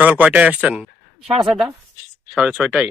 সকাল কয়টায় আসছেন? সাড়ে ছটা সাড়ে ছয়টায়?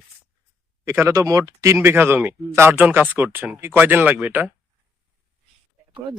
এখানে তো মোট তিন বিঘা জমি। চারজন কাজ করছেন। কি কয়দিন লাগবে এটা?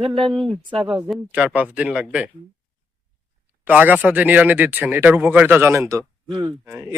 ধরলেন চার পাঁচ দিন। চার পাঁচ দিন লাগবে? তো আগাছা যে নিরানি দিচ্ছেন এটার উপকারিতা জানেন তো?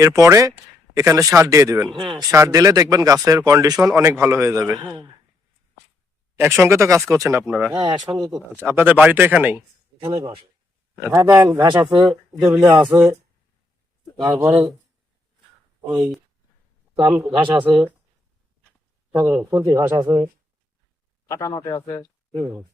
এরপরে এখানে সার দিয়ে দিবেন। হ্যাঁ। সার দিলে দেখবেন গাছের কন্ডিশন অনেক ভালো হয়ে যাবে। হ্যাঁ। একসঙ্গে তো কাজ করছেন আপনারা? হ্যাঁ আচ্ছা, আপনাদের বাড়ি তো এখানেই? এখানে বসে। ঘাস আছে আছে। তারপরে ওই কাম ঘাস আছে ফুলতি ঘাস আছে। কাটানোটে আছে।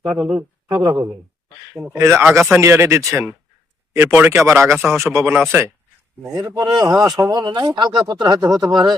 কাটানো সব রকমের এই যে আগাছা নিরানি দিচ্ছেন। এরপরে কি আবার আগাছা হওয়ার সম্ভাবনা আছে? এরপরে হওয়া সম্ভাবনা নাই হালকা পাতা হয়তো হতে পারে।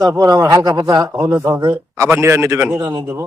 তারপর আবার হালকা পাতা হলে ধরে আবার নিরানি দিবেন? নিরানি দেবো।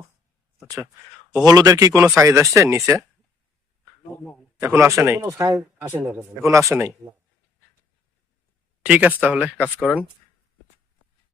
আচ্ছা। হলুদের কি কোনো সাইজ আসছে নিচে? এখন আসে নাই? কোনো সাইজ আসে না এখন। আসে নাই? ঠিক আছে তাহলে কাজ করেন।